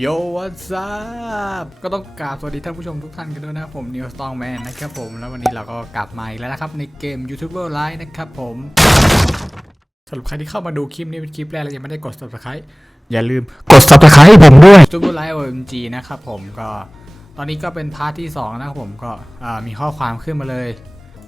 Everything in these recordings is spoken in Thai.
โยวัสบก็ต้องกราบสวัสดีท่านผู้ชมทุกท่านกันด้วยนะครับผมนิวสตองแมนนะครับผมแล้ววันนี้เราก็กลับมาอีกแล้วนะครับ ในเกม YouTuber Live นะครับผมสำหรับใครที่เข้ามาดูคลิปนี้เป็นคลิปแรกแล้วยังไม่ได้กด subscribe อย่าลืมกด subscribe ให้ผมด้วย YouTuber Live OMG นะครับผมก็ตอนนี้ก็เป็นพาร์ทที่ 2 นะครับผมก็มีข้อความขึ้นมาเลย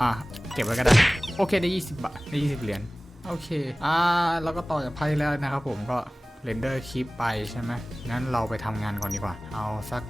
อะเก็บไว้ก็ได้โอเคได้ 20บาทได้ 20 เหรียญโอเคอ่าแล้วก็ต่อจากไพ่แล้วนะครับผมก็ เรนเดอร์คลิปไปใช่ไหมงั้นเราไปทำงานก่อนดีกว่า เอาสัก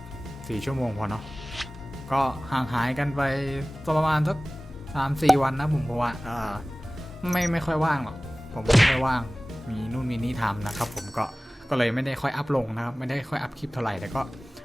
4 ชั่วโมงพอเนาะ ก็ห่างหายกันไปประมาณสักสามสี่วันนะผมเพราะว่าอ่าไม่ไม่ค่อยว่างหรอก ผมไม่ค่อยว่าง มีนู่นมีนี่ทำนะครับผมก็ ก็เลยไม่ได้ค่อยอัพลงนะครับ ไม่ได้ค่อยอัพคลิปเท่าไหร่ แต่ก็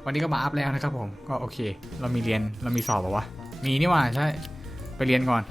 วันนี้ก็มาอัพแล้วนะครับผม ก็โอเค เรามีเรียน เรามีสอบเปล่าวะ มีนี่หว่าใช่ ไปเรียนก่อน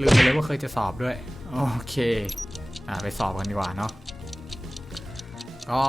ลืมไปเลยว่าเคยจะสอบด้วย โอเค อ่าไปสอบกันดีกว่าเนาะ ก็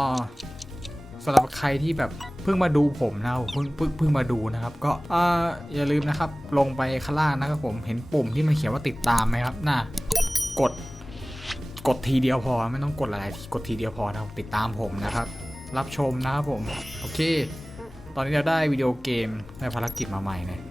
สำหรับใครที่แบบเพิ่งมาดูผมนะเพิ่งเพิ่งเพิ่งมาดูนะครับ ก็อ่าอย่าลืมนะครับ ลงไปข้างล่างนะครับผมเห็นปุ่มที่มันเขียนว่าติดตามไหมครับน่ากดกดทีเดียวพอไม่ต้องกดหลายทีกดทีเดียวพอนะครับติดตามผมนะครับ รับชมนะครับผมโอเค ตอนนี้เราได้วิดีโอเกมได้ภารกิจมาใหม่เนี่ย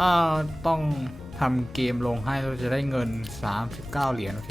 อ่าต้องทำเกมลงให้เราจะได้เงิน 39 เหรียญโอเค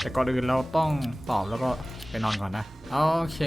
แต่ก่อนอื่นเราต้องตอบแล้วก็ ไปนอนก่อนนะ โอเค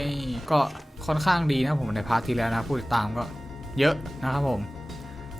ก็ค่อนข้างดีนะผมในพาร์ทที่แล้วนะผู้ติดตามก็เยอะนะครับผม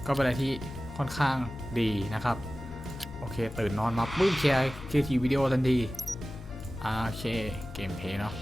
ก็เป็นอะไรที่ค่อนข้างดีนะครับ โอเค ตื่นนอนมาปุ๊บเคลียร์เคลียร์ทีวิดีโอทันทีโอเค เกมเพย์เนาะ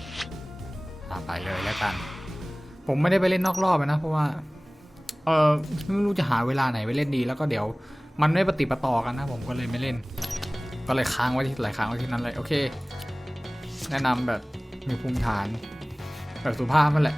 ไปเลยแล้วกัน ผมไม่ได้ไปเล่นนอกรอบนะ เพราะว่า เออไม่รู้จะหาเวลาไหนไปเล่นดี แล้วก็เดี๋ยวมันไม่ปฏิปต่อกันนะ ผมก็เลยไม่เล่น ก็เลยค้างไว้ที่หลายค้างไว้ที่นั้นเลย โอเค แนะนำแบบ มีภูมิฐานแบบสุภาพนั่นแหละ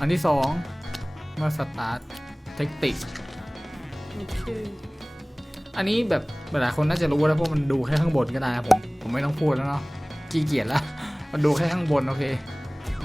อันที่สองเมื่อสตาร์ทเทคติกโอเคอันนี้แบบหลายคนน่าจะรู้แล้วเพราะมันดูแค่ข้างบนก็ได้นะผมผมไม่ต้องพูดแล้วเนาะขี้เกียจแล้ว มันดูแค่ข้างบนโอเค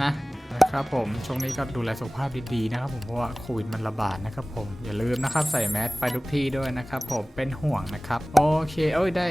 นะนะครับผมช่วงนี้ก็ดูแลสุขภาพดีๆนะครับผมเพราะว่าโควิดมันระบาดนะครับผมอย่าลืมนะครับใส่แมสไปทุกที่ด้วยนะครับผมเป็นห่วงนะครับ โอเค เอ้ยได้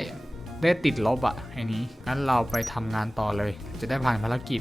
ได้ติดลบอะไอ้นี้งั้นเราไปทำงานต่อเลย จะได้ผ่านภารกิจ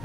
ไป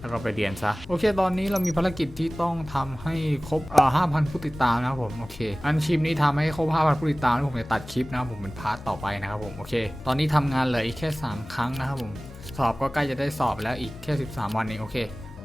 แล้วก็ไปเรียนซะ โอเค ตอนนี้เรามีภารกิจที่ต้องทำให้ครบเอ่อ5,000ผู้ติดตามนะครับผมโอเค อันคลิปนี้ทำให้ครบ5,000ผู้ติดตามแล้วผมจะตัดคลิปนะครับผมเป็นพาร์ทต่อไปนะครับผมโอเค ตอนนี้ทำงานเหลืออีกแค่ 3 ครั้งนะครับผมสอบก็ใกล้จะได้สอบแล้วอีกแค่ 13 วันเองโอเค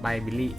ไปบิลลี่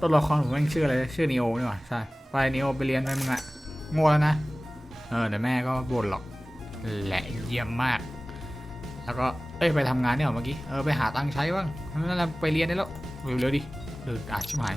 ตัวละครผมม่งชื่ออะไรชื่อนีโอนี่หว่าใช่ไปนีโอไปเรียนไปมึงอะงัวแล้วนะเออเดี๋ยวแม่ก็บ่นหรอก แหละเยี่ยมมาก แล้วก็เอ้ยไปทำงานเนี่ยเหรอเมื่อกี้เออไปหาตังค์ใช้บ้างนั่นแหละไปเรียนได้แล้วเร็วๆดิเดืออาชิบหาย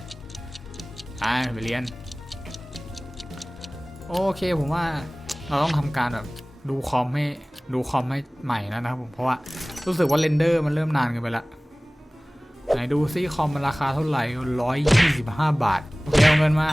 ไปไปเรียน โอเคผมว่าเราต้องทำการแบบดูคอมให้ดูคอมให้ใหม่แล้วนะครับผมเพราะว่ารู้สึกว่าเรนเดอร์มันเริ่มนานเกินไปละไหนดูซิคอมมันราคาเท่าไหร่ร้อยยี่สิบห้าบาทโอเคเอาเงินมา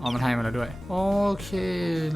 เอามันให้มาแล้วด้วย โอเค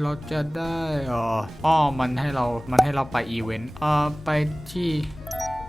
เราจะได้อ๋ออ้อมันให้เรามันให้เราไปอีเวนต์เอ่อไปที่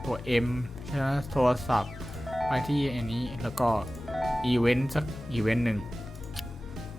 ตัว M ใช่ไหมโทรศัพท์ ไปที่อันนี้แล้วก็อีเวนต์สักอีเวนต์หนึ่ง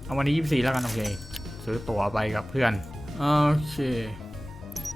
เอาวันนี้ยี่สี่แล้วกัน โอเค ซื้อตั๋วไปกับเพื่อน โอเค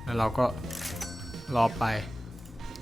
แล้วเราก็รอไป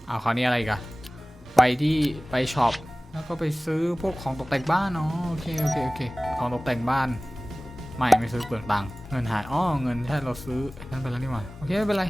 เอาคราวนี้อะไรอีกันไปที่ไปช็อป แล้วก็ไปซื้อพวกของตกแต่งบ้านเนาะโอเคโอเคโอเคของตกแต่งบ้าน ไม่ไม่ซื้อเปลืองตังค์เงินหายอ้อเงินใช่เราซื้อนั่นไปแล้วนี่หว่าโอเคไม่เป็นไร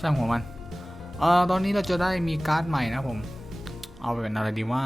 ช่างหัวมันเอ่อตอนนี้เราจะได้มีการ์ดใหม่นะผม เอาไปเป็นอะไรดีว่า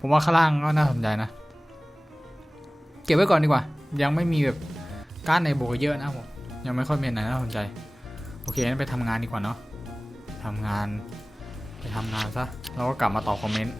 ผมว่าข้างล่างก็น่าสนใจนะ เก็บไว้ก่อนดีกว่า ยังไม่มีแบบการ์ดในโบกเยอะนะผมยังไม่ค่อยมีไหนน่าสนใจ โอเคงั้นไปทำงานดีกว่าเนาะทำงานไปทำงานซะแล้วก็กลับมาตอบคอมเมนต์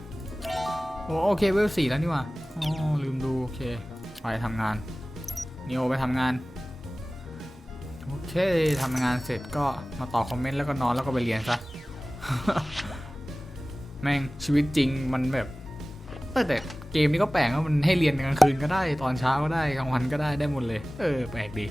โอโอเคเวลสี่แล้วนี่ว่าอ๋อลืมดูโอเค ไปทำงานนิโอไปทำงาน โอเคทำงานเสร็จก็มาต่อคอมเมนต์แล้วก็นอนแล้วก็ไปเรียนซะ แม่งชีวิตจริงมันแบบแต่เกมนี้ก็แปลกว่ามันให้เรียนกลางคืนก็ได้ตอนเช้าก็ได้กลางวันก็ได้ได้หมดเลย เออแปลกดี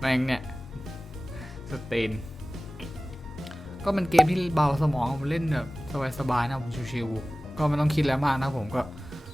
แม่งเนี่ยสเตนก็เป็นเกมที่เบาสมองผมเล่นแบบสบายๆนะผมชิวๆ ก็ไม่ต้องคิดแล้วมากนะผมก็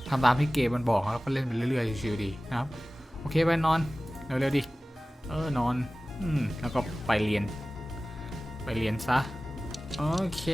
ทำตามที่เกมมันบอกแล้วก็เล่นไปเรื่อยๆชิวๆดีนะครับ โอเคไปนอนเร็วๆดิเออนอนอืมแล้วก็ไปเรียน ไปเรียนซะโอเค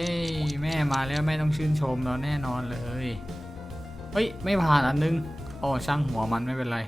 แม่มาแล้วแม่ต้องชื่นชมเราแน่นอนเลยเฮ้ยไม่ผ่านอันนึงอ๋อช่างหัวมันไม่เป็นไร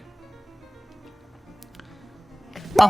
เอ้า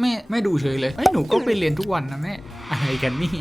แม่แม่ดูเฉยเลยเฮ้ยหนูก็ไปเรียนทุกวันนะแม่อะไรกันนี่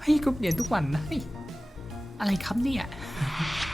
เฮ้ยก็เรียนทุกวันนะเฮ้ย อะไรครับเนี่ย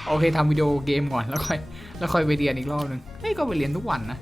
โอเคทำวิดีโอเกมก่อนแล้วค่อยแล้วค่อยไปเรียนอีกรอบนึงเฮ้ยก็ไปเรียนทุกวันนะ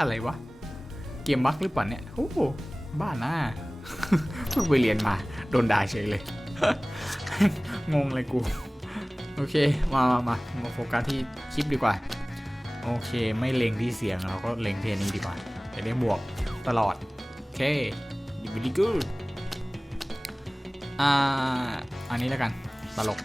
อะไรวะ เกมบั๊กหรือเปล่าเนี่ยโอ้บ้าหน้าเพิ่งไปเรียนมาโดนด่าเฉยเลย งงเลยกู โอเคมามามามาโฟกัสที่คลิปดีกว่า โอเคไม่เล็งที่เสียงเราก็เล็งที่นี้ดีกว่าจะได้บวกตลอด โอเคดีวิลกูอ่าอันนี้แล้วกันตลก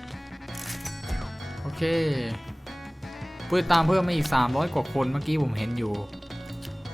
โอเคผู้ติดตามเพิ่มมาอีก 300 กว่าคนเมื่อกี้ผมเห็นอยู่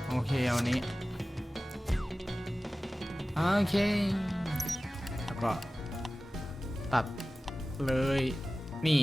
โอเคเอาอันนี้ โอเค แล้วก็ตัดเลยนี่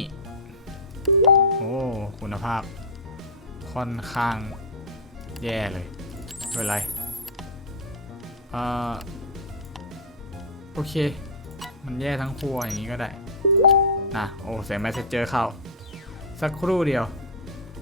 โอ้ คุณภาพ ค่อนข้างแย่เลยไม่เป็นไรเอ่อโอเค มันแย่ทั้งครัวอย่างนี้ก็ได้ นะโอ้เสียง Messenger เข้า สักครู่เดียว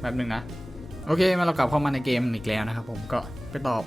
แบบหนึ่งนะ โอเคมาเรากลับเข้ามาในเกมอีกแล้วนะครับผมก็ไปตอบ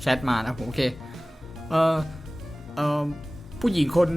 แชทมานะครับผมโอเคเออเออผู้หญิงคน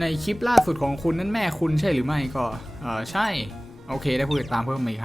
ในคลิปล่าสุดของคุณนั่นแม่คุณใช่หรือไม่ก็เออใช่ โอเค ได้ผู้ติดตามเพิ่มมาอีก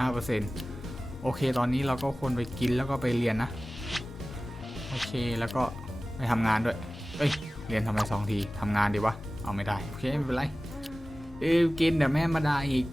5%โอเค ตอนนี้เราก็ควรไปกินแล้วก็ไปเรียนนะ โอเคแล้วก็ไปทำงานด้วย เอ้ย เรียนทำไมสองทีทำงานดีวะ เอาไม่ได้ โอเค ไม่เป็นไร เออกินเดี๋ยวแม่มาด่าอีก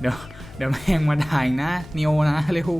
เดี๋ยวเดี๋ยวแม่งมาด่าอีกนะนิโอนะเร็ว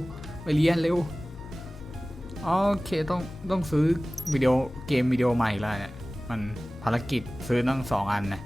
ไปเรียนเร็วโอเคต้องต้องซื้อวิดีโอเกมวิดีโอใหม่แล้วเนี่ยมันภารกิจซื้อตั้งสองอันนะ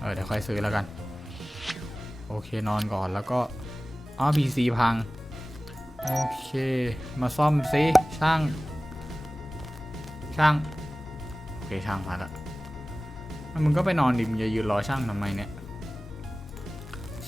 เออเดี๋ยวค่อยซื้อแล้วกัน โอเคนอนก่อนแล้วก็อ๋อ PC พัง โอเค มาซ่อมซิช่าง ช่าง โอเคช่างมาแล้ว มึงก็ไปนอนดิมอย่ายืนรอช่างทำไมเนี่ย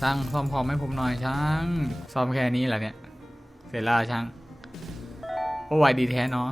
ช่างซ่อมคอมให้ผมหน่อยช่างซ่อมแค่นี้แหละเนี่ย เสร็จแล้วช่างโอ้ไวดีแท้เนาะ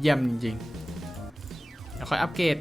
เยี่ยมจริงๆเดี๋ยวค่อยอัปเกรด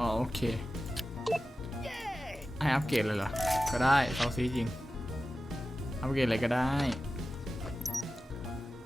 อ๋อโอเคให้อัปเกรดเลยเหรอ ก็ได้เซาซีจริง อัปเกรดอะไรก็ได้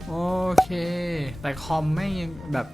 โอเค แต่คอมไม่แบบ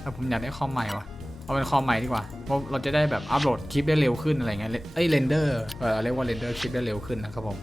แต่ผมอยากได้คอมใหม่ว่ะ เอาเป็นคอมใหม่ดีกว่าเพราะเราจะได้แบบอัปโหลดคลิปได้เร็วขึ้นอะไรเงี้ยเอ้ยเรนเดอร์เออเรียกว่าเรนเดอร์คลิปได้เร็วขึ้นนะครับผม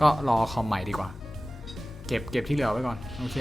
ก็รอคอมใหม่ดีกว่า เก็บเก็บที่เหลือไว้ก่อนโอเค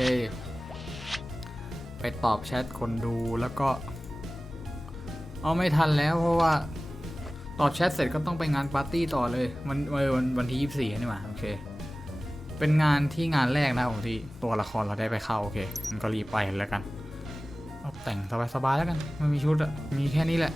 ไปตอบแชทคนดูแล้วก็เอาไม่ทันแล้วเพราะว่าตอบแชทเสร็จก็ต้องไปงานปาร์ตี้ต่อเลยวันวันวันที่ยี่สี่นี่หว่าโอเค เป็นงานที่งานแรกนะผมที่ตัวละครเราได้ไปเข้าโอเคมันก็รีบไปแล้วกัน เอาแต่งสบายๆแล้วกัน มันมีชุดอะมีแค่นี้แหละ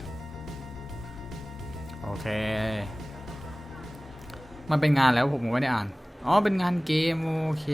โอเค มันเป็นงานแล้วผมไม่ได้อ่าน อ๋อ เป็นงานเกม โอเค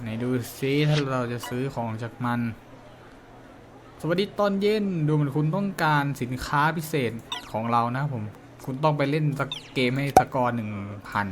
ไหนดูซิถ้าเราจะซื้อของจากมัน สวัสดีตอนเย็น ดูเหมือนคุณต้องการสินค้าพิเศษของเรานะครับผม คุณต้องไปเล่นสักเกมให้สกอร์หนึ่งพัน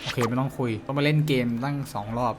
โอเค ไม่ต้องคุย ต้องไปเล่นเกมตั้งสองรอบ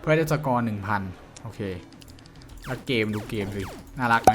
เพื่อได้สกอร์หนึ่งพันโอเค แล้วเกมดูเกมสิน่ารักไหม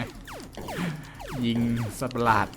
ยิงสัตว์ประหลาด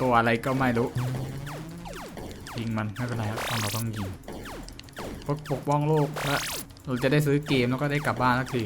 ตัวอะไรก็ไม่รู้ ยิงมันไม่เป็นไรครับเราต้องยิงเพื่อปกป้องโลกและเราจะได้ซื้อเกมแล้วก็ได้กลับบ้านสักที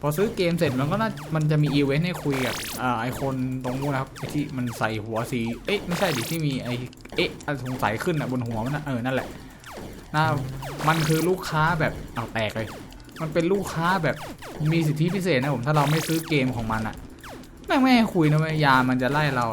พอซื้อเกมเสร็จมันก็น่ามันจะมีอีเวนต์ให้คุยกับอ่าไอคนตรงนู้นนะครับไอที่มันใส่หัวสีเอ๊ะไม่ใช่ดิที่มีไอเอ๊ะสงสัยขึ้นอะบนหัวมันนะเออนั่นแหละน่ามันคือลูกค้าแบบเอาแตกเลย มันเป็นลูกค้าแบบมีสิทธิพิเศษนะผมถ้าเราไม่ซื้อเกมของมันอะแม่งไม่ให้คุยนะเว้ยยามันจะไล่เรา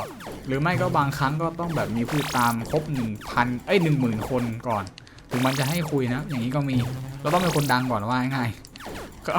หรือไม่ก็บางครั้งก็ต้องแบบมีผู้ตามครบหนึ่งพันเอ้ยหนึ่งหมื่นคนก่อน ถึงมันจะให้คุยนะ อย่างนี้ก็มีเราต้องเป็นคนดังก่อนว่าง่ายก็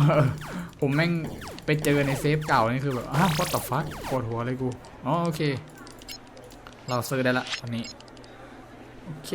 ผมแม่งไปเจอในเซฟเก่านี่คือแบบอ้าว what the fuck ปวดหัวเลยกูอ๋อโอเค เราซื้อได้ละตอนนี้โอเค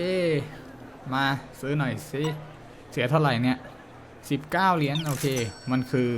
มาซื้อหน่อยสิเสียเท่าไหร่เนี่ย 19 เหรียญโอเค มันคือ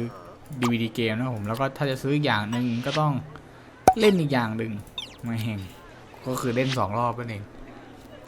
DVD เกมนะผม แล้วก็ถ้าจะซื้ออย่างหนึ่งก็ต้องเล่นอีกอย่างหนึ่งไม่แห่งก็คือเล่น 2 รอบนั่นเอง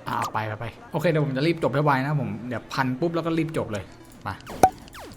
อ่าเอาไปไปไปโอเคเดี๋ยวผมจะรีบจบให้ไวนะผมเดี๋ยวพันปุ๊บแล้วก็รีบจบเลยมา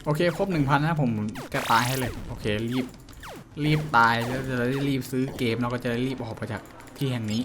โอเคครบ1,000นะผมจะตายให้เลย โอเครีบรีบตายแล้วจะได้รีบซื้อเกมแล้วก็จะได้รีบออกไปจากที่แห่งนี้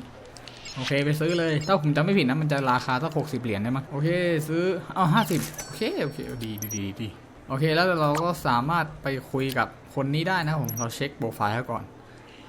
โอเคไปซื้อเลย ถ้าผมจำไม่ผิดนะมันจะราคาสักหกสิบเหรียญได้มั้งโอเคซื้อเอาห้าสิบโอเคโอเคดีดีดีดีโอเคแล้วเราก็สามารถไปคุยกับคนนี้ได้นะผมเราเช็คโปรไฟล์เขาก่อน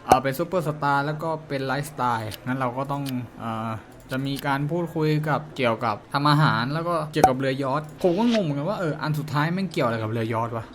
เออเป็นซูเปอร์สตาร์แล้วก็เป็นไลฟ์สไตล์งั้นเราก็ต้องเอ่อจะมีการพูดคุยกับเกี่ยวกับทำอาหารแล้วก็เกี่ยวกับเรือยอทผมก็งงเหมือนกันว่าเอออันสุดท้ายแม่งเกี่ยวอะไรกับเรือยอทวะ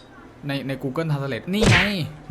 ในใน Google Translate นี่ไง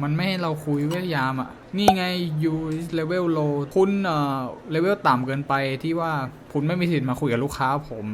มันไม่ให้เราคุยเวยายามอะ นี่ไง you is level low คุณเอ่อ level ต่ำเกินไปที่ว่าคุณไม่มีสิทธิ์มาคุยกับลูกค้าผม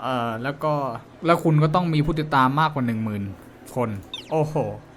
เอ่อแล้วก็แล้วคุณก็ต้องมีผู้ติดตามมากกว่า1 0,000คน โอ้โห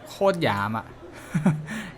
โคตรหยามอะ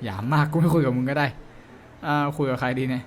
หยามมากกูไม่คุยกับมึงก็ได้อ่าคุยกับใครดีเนี่ย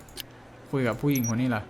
คุยกับผู้หญิงคนนี้เหรอ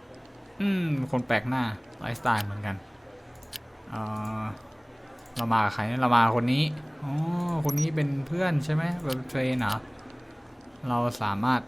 อืม คนแปลกหน้าไลฟ์สไตล์เหมือนกันเอ่อเรามากับใครเนี่ยเรามาคนนี้ อ๋อ คนนี้เป็นเพื่อนใช่ไหมแบบเทรนเหรอ เราสามารถ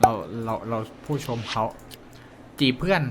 เราเราเราผู้ชมเขาจีบเพื่อน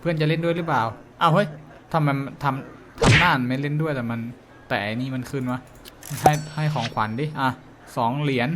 เพื่อนจะเล่นด้วยหรือเปล่าอ้าวเฮ้ยทำไมมันทำทำหน้านไม่เล่นด้วยแต่มันแต่อันนี้มันขึ้นวะให้ให้ของขวัญดิอะสองเหรียญ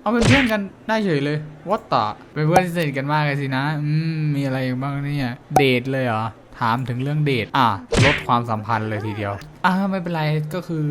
เอาเป็นเพื่อนกันได้เฉยเลยวัดต่อเป็นเพื่อนสนิทกันมากเลยสินะอืมมีอะไรบ้างเนี่ยเดทเลยเหรอถามถึงเรื่องเดทอะลดความสัมพันธ์เลยทีเดียวอะไม่เป็นไรก็คือ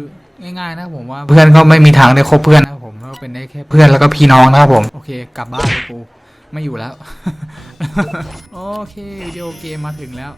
ง่ายๆนะผมว่า เพื่อนก็ไม่มีทางได้คบเพื่อนนะ ก็เป็นได้แค่เพื่อนแล้วก็พี่น้องนะครับผม โอเค กลับบ้านเลยกู ไม่อยู่แล้ว โอเควิดีโอเกมมาถึงแล้ว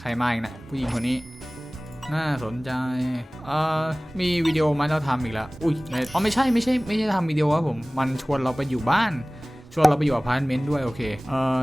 ใครมาอีกนะ ผู้หญิงคนนี้ น่าสนใจ เอ่อ มีวิดีโอมาเราทำอีกแล้ว อุ้ยอ๋อไม่ใช่ไม่ใช่ไม่ใช่ทำวิดีโอครับผม มันชวนเราไปอยู่บ้านชวนเราไปอยู่อพาร์ตเมนต์ด้วยโอเค เอ่อ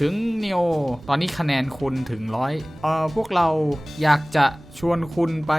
ถึงเนิโอตอนนี้คะแนนคุณถึงร้อยเอ่อ พวกเราอยากจะชวนคุณไป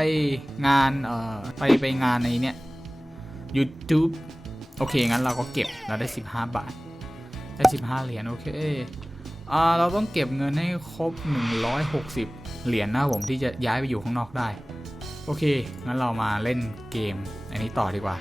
งาน เอ่อ ไปไปงานในเนี้ย YouTube โอเค งั้นเราก็เก็บเราได้ 15 บาท ได้ 15 เหรียญโอเคอ่าเราต้องเก็บเงินให้ครบ 160 เหรียญนะผมที่จะย้ายไปอยู่ข้างนอกได้ โอเค งั้นเรามาเล่นเกม อันนี้ต่อดีกว่า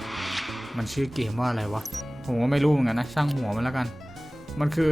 มันชื่อเกมว่าอะไรวะ ผมก็ไม่รู้เหมือนกันนะ ช่างหัวมันแล้วกัน มันคือ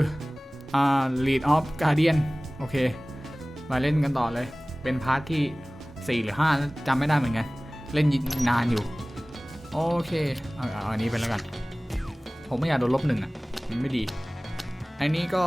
อ่า Lead of Guardian โอเค มาเล่นกันต่อเลย เป็นพาร์ทที่ 4 หรือ 5จำไม่ได้เหมือนกัน เล่นนานอยู่ โอเคเอาเอาอันนี้ไปแล้วกัน ผมไม่อยากโดนลบหนึ่งอะมันไม่ดี อันนี้ก็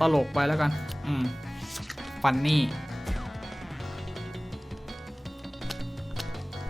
ตลกไปแล้วกัน อืมฟันนี่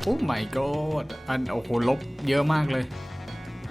โอ้ my god อันโอ้โหลบเยอะมากเลย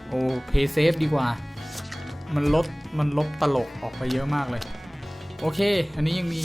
โอ้เพย์เซฟดีกว่า มันลดมันลบตลกออกไปเยอะมากเลย โอเค อันนี้ยังมี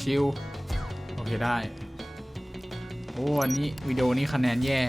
ชิลโอเคได้ โอ้ อันนี้วิดีโอนี้คะแนนแย่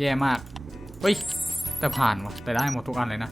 แย่มาก เฮ้ย แต่ผ่านว่ะแต่ได้หมดทุกอันเลยนะ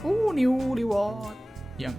โอ้นิวรีวอร์ดเยี่ยม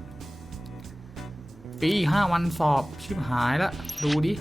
ปีอีกห้าวันสอบชิบหายแล้วดูดิ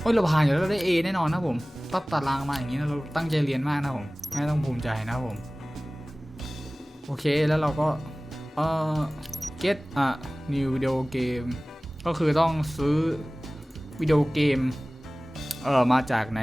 โอ้ยเราผ่านอยู่แล้วเราได้ A แน่นอนนะผมตัดตารางมาอย่างนี้นะเราตั้งใจเรียนมากนะผมไม่ต้องภูมิใจนะผม โอเคแล้วเราก็เอ่อ get a new video game ก็คือต้องซื้อวิดีโอเกมเออมาจากใน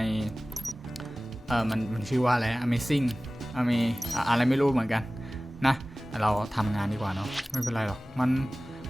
เออมันมันชื่อว่าอะไร Amazing อเมอะอะไรไม่รู้เหมือนกันนะเราทำงานดีกว่าเนาะไม่เป็นไรหรอกมัน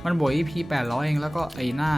มันบวก EP 800 เองแล้วก็ไอ้หน้า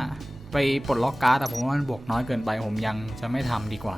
ไปปลดล็อกการ์ดแต่ผมว่ามันบวกน้อยเกินไปผมยังจะไม่ทำดีกว่า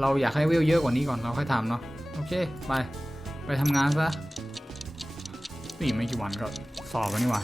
เราอยากให้เวลเยอะกว่านี้ก่อนเราค่อยทำเนาะโอเคไปไปทำงานซะนี่ไม่กี่วันก็สอบแล้วนี่ว่า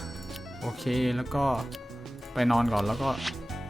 โอเคแล้วก็ไปนอนก่อนแล้วก็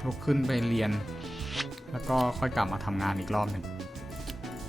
ลุกขึ้นไปเรียน แล้วก็ค่อยกลับมาทำงานอีกรอบหนึ่ง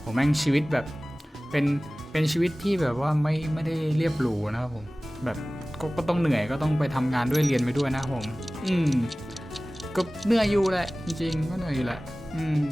ผมแม่งชีวิตแบบเป็นเป็นชีวิตที่แบบว่าไม่ไม่ได้เรียบหรูนะครับผมแบบก็ก็ต้องเหนื่อยก็ต้องไปทำงานด้วยเรียนไปด้วยนะครับผม อืม ก็เหนื่อยอยู่แหละ จริงๆก็เหนื่อยอยู่แหละ อืม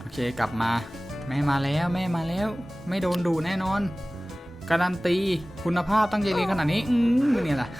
โอเคกลับมา แม่มาแล้ว แม่มาแล้ว ไม่โดนดูแน่นอน การันตีคุณภาพตั้งใจเรียนขนาดนี้ อืมเนี่ยแหละ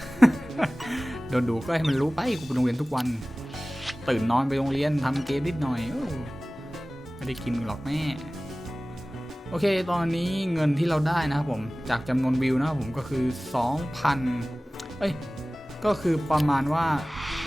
โดนดูก็ให้มันรู้ไปกูไปโรงเรียนทุกวัน ตื่นนอนไปโรงเรียนทำเกมนิดหน่อยอ ไม่ได้กินหรอกแม่โอเค ตอนนี้เงินที่เราได้นะครับผมจากจำนวนวิวนะครับผมก็คือ 2,000 เอ้ย ก็คือประมาณว่า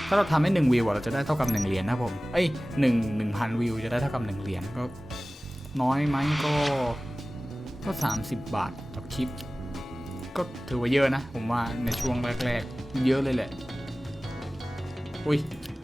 ถ้าเราทำให้ 1 วิวเราจะได้เท่ากับ 1 เหรียญนะครับผม เอ้ย1 1,000วิวจะได้เท่ากับ 1 เหรียญก็น้อยไหมก็ก็ 30 บาทต่อคลิป ก็ถือว่าเยอะนะ ผมว่าในช่วงแรก ๆ เยอะเลยแหละ อุ้ย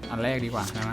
อันแรกดีกว่าใช่ไหม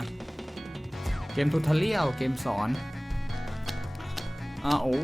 เกมทูทอเรียลเกมสอน อ่าโอ้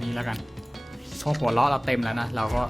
นี่แล้วกันพอหัวเราะเราเต็มแล้วนะ เราก็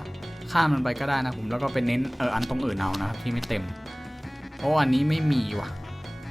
ข้ามมันไปก็ได้นะผมแล้วก็ไปเน้นเอออันตรงอื่นเอานะครับที่ไม่เต็มโอ้อันนี้ไม่มีว่ะ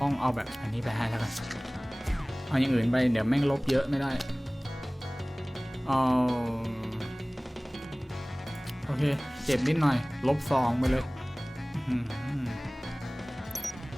ต้องเอาแบบอันนี้ไปให้แล้วกันเอาอย่างอื่นไปเดี๋ยวแม่งลบเยอะไม่ได้เอาโอเคเจ็บนิดหน่อย ลบสองไปเลย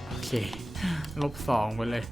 โอเค ลบสองไปเลย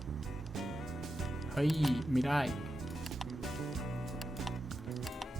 เฮ้ย ไม่ได้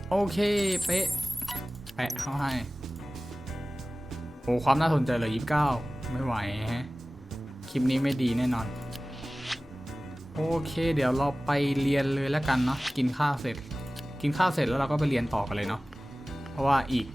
โอเค เป๊ะ แปะเข้าให้ โอ้ความน่าสนใจเลยยี่สิบเก้าไม่ไหวฮะ คลิปนี้ไม่ดีแน่นอน โอเค เดี๋ยวเราไปเรียนเลยแล้วกันเนาะ กินข้าวเสร็จ กินข้าวเสร็จแล้วเราก็ไปเรียนต่อกันเลยเนาะ เพราะว่าอีก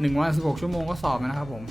หนึ่งวันสิบหกชั่วโมงก็สอบแล้วนะครับผม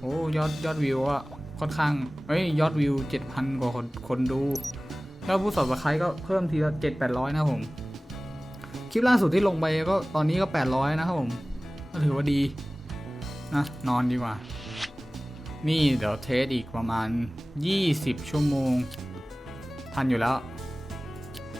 โอ้ยอดยอดวิวอะค่อนข้าง เอ้ย ยอดวิวเจ็ดพันกว่าคนคนดู แล้วผู้สอบสไครก็เพิ่มทีละเจ็ดแปดร้อยนะผม คลิปล่าสุดที่ลงไปก็ตอนนี้ก็แปดร้อยนะครับผมก็ถือว่าดีนะนอนดีกว่า นี่เดี๋ยวเทสอีกประมาณ 20 ชั่วโมง ทันอยู่แล้ว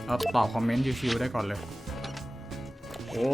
เราตอบคอมเมนต์ชิวๆได้ก่อนเลย โอ้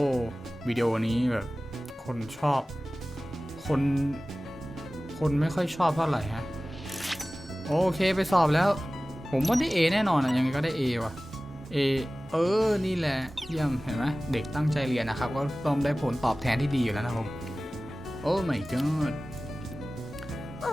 วิดีโอนี้แบบคนชอบ คน คนไม่ค่อยชอบเท่าไหร่ฮะ โอเคไปสอบแล้ว ผมว่าได้ A แน่นอนอะยังไงก็ได้ A ว่ะ A เออ นี่แหละ เยี่ยม เห็นไหมเด็กตั้งใจเรียนนะครับ ก็ต้องได้ผลตอบแทนที่ดีอยู่แล้วนะผม โอ้ my god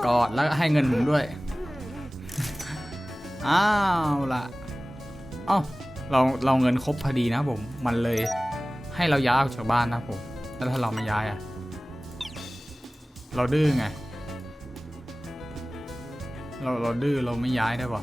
กอดแล้วให้เงินผมด้วย อ้าวละเอ้าเราเราเงินครบพอดีนะผม มันเลยให้เราย้ายออกจากบ้านนะผม แล้วถ้าเราไม่ย้ายอะเราดื้อไง เราเราดื้อเราไม่ย้ายได้ปะ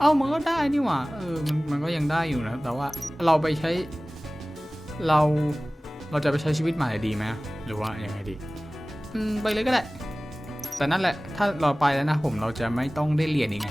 เอ้ามันก็ได้นี่หว่าเออมันมันก็ยังได้อยู่นะแต่ว่าเราไปใช้เราเราจะไปใช้ชีวิตใหม่ดีไหมหรือว่ายังไงดี อืมไปเลยก็ได้ แต่นั่นแหละ ถ้าเราไปแล้วนะผมเราจะไม่ต้องได้เรียนอีกไง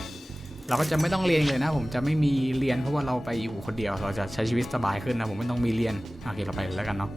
เราก็จะไม่ต้องเรียนเลยนะ ผมจะไม่มีเรียนเพราะว่าเราไปอยู่คนเดียว เราจะใช้ชีวิตสบายขึ้นนะ ผมไม่ต้องมีเรียนโอเคเราไปเลยแล้วกันเนาะ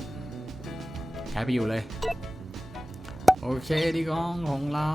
แค่ไปอยู่เลย โอเคดีกล้องของเรา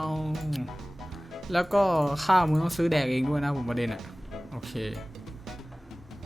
แล้วก็ข้าวมึงต้องซื้อแดกเองด้วยนะผมประเด็นอะโอเค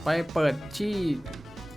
ไปเปิดที่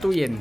ตู้เย็น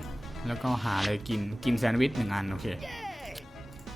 แล้วก็หาอะไรกินกินแซนด์วิชหนึ่งอันโอเค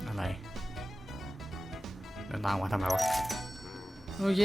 อะไรเดินทางมาทำไมวะโอเค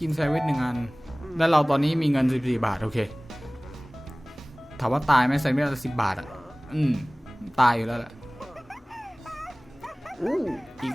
กินแซนด์วิชหนึ่งอัน แล้วเราตอนนี้มีเงิน14บาท โอเค ถามว่าตายไหมแซนด์วิชละสิบบาทอะ อืม ตายอยู่แล้วแหละอู้อีก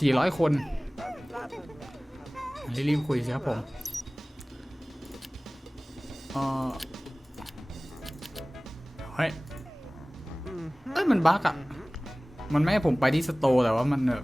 400คน รีบๆคุยสิครับผมเออเฮ้ยเอ้ยมันบั๊กอะ มันไม่ให้ผมไปที่สโตร์แต่ว่ามันเออ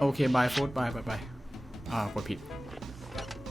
โอเคบายฟูดบายไปไปอ่ากดผิด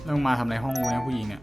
ต้องมาทำอะไรห้องกูเนี่ยผู้หญิงเนี่ย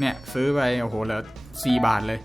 เนี่ย ซื้อไปโอ้โหเหลือสี่บาทเลย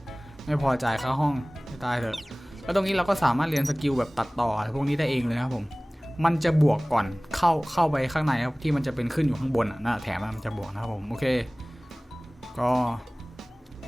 ไม่พอจ่ายค่าห้องไม่ตายเถอะแล้วตรงนี้เราก็สามารถเรียนสกิลแบบตัดต่ออะไรพวกนี้ได้เองเลยนะครับผม มันจะบวกก่อนเข้าเข้าไปข้างในครับที่มันจะเป็นขึ้นอยู่ข้างบนอะน้าแถมมันจะบวกนะครับผมโอเค ก็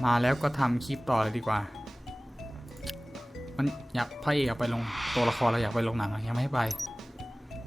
มาแล้วก็ทำคลิปต่อเลยดีกว่า มันอยากพระเอกอยากไปลงตัวละครเราอยากไปลงหนังยังไม่ให้ไป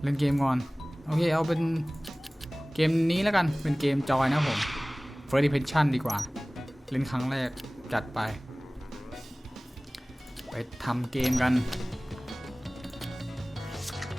เล่นเกมก่อนโอเคเอาเป็นเกมนี้แล้วกันเป็นเกมจอยนะผม First Impression ดีกว่า เล่นครั้งแรกจัดไป ไปทำเกมกัน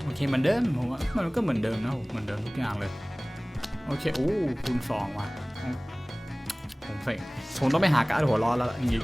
โอเคเหมือนเดิมผมว่ามันก็เหมือนเดิมนะเหมือนเดิมทุกอย่างเลย โอเคโอ้คูณสองว่ะผมใส่ผมต้องไปหาการ์ดหัวร้อนแล้วจริง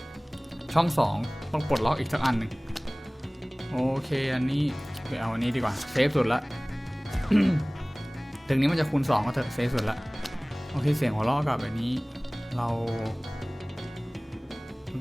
ๆช่องสองต้องปลดล็อกอีกสักอันหนึ่งโอเคอันนี้ไปเอาอันนี้ดีกว่าเซฟสุดละถึงนี้มันจะคูณสองก็เถอะเซฟสุดละโอเคเสียงหัวเราะกับอันนี้ เรา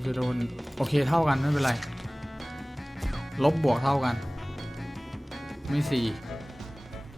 จะโดนโอเคเท่ากันไม่เป็นไร ลบบวกเท่ากัน ไม่สี่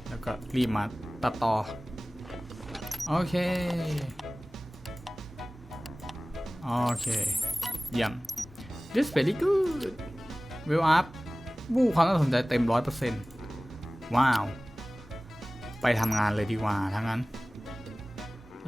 แล้วก็รีบมาตัดต่อ โอเค โอเคเยี่ยม this very good well up วู้ความน่าสนใจเต็มร้อยเปอร์เซ็นต์ว้าว ไปทำงานเลยดีกว่าทั้งนั้น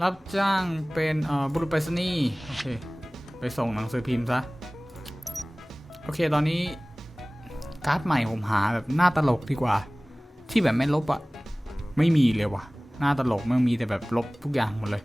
รับจ้างเป็นบุรุษไปรษณีย์โอเค ไปส่งหนังสือพิมพ์ซะ โอเค ตอนนี้ การ์ดใหม่ผมหาแบบหน้าตลกดีกว่า ที่แบบไม่ลบอะไม่มีเลยว่ะ หน้าตลกมันมีแต่แบบลบทุกอย่างหมดเลย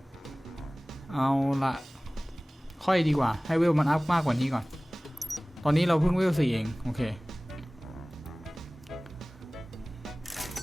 เอาละค่อยดีกว่า ให้เวลมันอัพมากกว่านี้ก่อน ตอนนี้เราเพิ่งเวลสี่เอง โอเค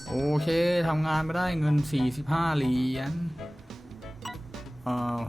โอเคทำงานมาได้เงิน 45 เหรียญ เอ่อ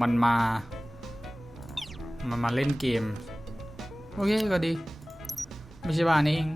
มันมา มันมาเล่นเกม โอเคก็ดี ไม่ใช่บ้านเอง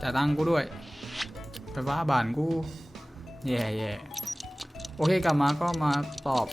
จ่ายตังกูด้วยไปว่าบ้านกูแย่แย่โอเคกลับมาก็มาตอบ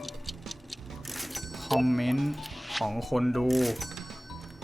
คอมเมนต์ของคนดู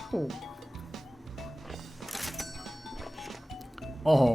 โอ้โอ้โห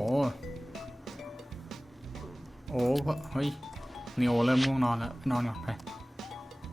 โอ้เฮ้ยนิโอเริ่มง่วงนอนแล้ว นอนก่อนไป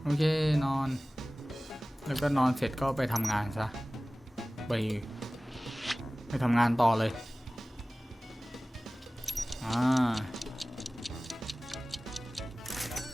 โอเคนอน แล้วก็นอนเสร็จก็ไปทำงานซะ ไป ไปทำงานต่อเลย อ่า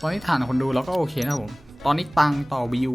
ตอนนี้ฐานคนดูเราก็โอเคนะผม ตอนนี้ตังค์ต่อวิว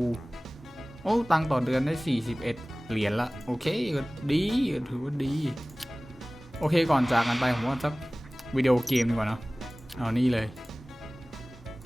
โอ้ ตังค์ต่อเดือนได้ 41 เหรียญละ โอเคก็ดีถือว่าดี โอเคก่อนจากกันไป ผมว่าสักวิดีโอเกมดีกว่านะเอานี่เลย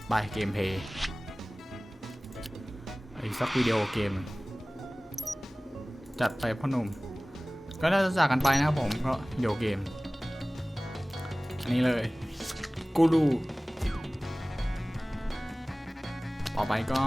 ไปเกมเพย์อีกสักวิดีโอเกม จัดไปพ่อหนุ่ม ก็น่าจะจากกันไปนะครับผมเพราะวิดีโอเกม อันนี้เลยกูรูต่อไปก็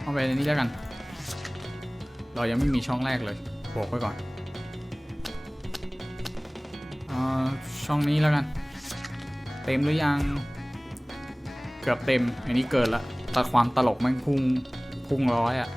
เอาไปในนี้แล้วกัน เรายังไม่มีช่องแรกเลยบอกไว้ก่อนอช่องนี้แล้วกัน เต็มหรือยัง เกือบเต็ม อันนี้เกินละแต่ความตลกมันพุ่งพุ่งร้อยอะ่ะ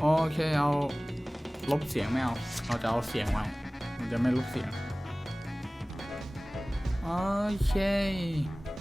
โอเคเอา ลบเสียงไม่เอา เราจะเอาเสียงไว้เราจะไม่ลบเสียง โอเค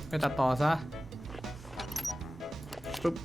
ไปตัดต่อซะ ปึ๊บ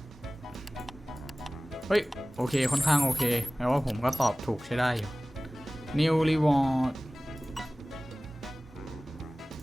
เฮ้ย โอเค ค่อนข้างโอเคแปลว่าผมก็ตอบถูกใช้ได้อยู่ New Reward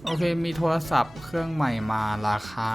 โอเค มีโทรศัพท์เครื่องใหม่มาราคา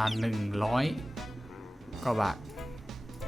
100กว่าบาท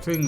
ซึ่ง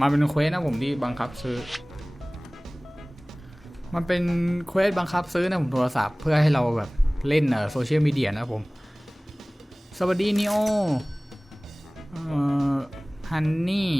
มาเป็นเควสนะผมที่บังคับซื้อ มันเป็นเควสบังคับซื้อนะผมโทรศัพท์เพื่อให้เราแบบเล่นเอ่อโซเชียลมีเดียนะครับผม สวัสดีนิโอเอ่อฮันนี่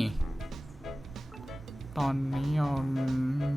ตอนนี้อืม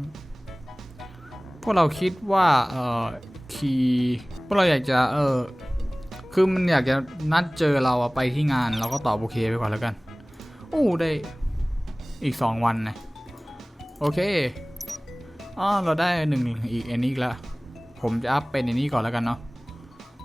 พวกเราคิดว่าเอ่อคีพวกเราอยากจะเออคือมันอยากจะนัดเจอเราอะไปที่งานเราก็ตอบโอเคไปก่อนแล้วกัน โอ้ได้อีกสองวันนะโอเค อ๋อเราได้หนึ่งอีกอันนี้อีกแล้ว ผมจะอัพเป็นอันนี้ก่อนแล้วกันเนาะ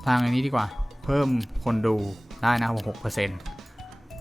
ทางอันนี้ดีกว่า เพิ่มคนดูได้นะครับหกเปอร์เซ็นต์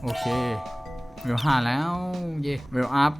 โอเค เวลห้าแล้ว เย่เวลอัพ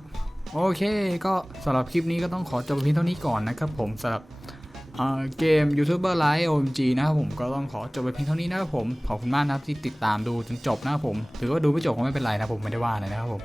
โอเค ก็สำหรับคลิปนี้ก็ต้องขอจบเพียงเท่านี้ก่อนนะครับผมสำหรับเอ่อเกม YouTuber Live OMG นะครับผมก็ต้องขอจบไปเพียงเท่านี้นะครับผม ขอบคุณมากนะครับที่ติดตามดูจนจบนะครับผม ถือว่าดูไม่จบก็ไม่เป็นไรนะผมไม่ได้ว่าอะไรนะครับผม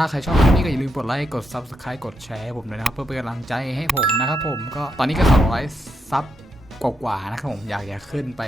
ถ้าใครชอบคลิปนี้ก็อย่าลืมกดไลค์กด Subscribe กดแชร์ให้ผมด้วยนะครับ เพื่อเป็นกำลังใจให้ผมนะครับผมก็ตอนนี้ก็200ซับกว่าๆนะครับผมอยากจะขึ้นไป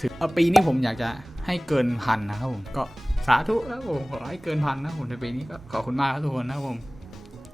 ถึงอ่อปีนี้ผมอยากจะให้เกินพันนะครับผมก็สาธุนะครับผมขอให้เกินพันนะผมในปีนี้ก็ขอบคุณมากครับทุกคนนะครับผม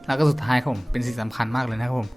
แล้วก็สุดท้ายครับผมเป็นสิ่งสำคัญมากเลยนะครับผม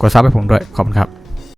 กดซับให้ผมด้วยขอบคุณครับ